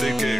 stick it. Oh.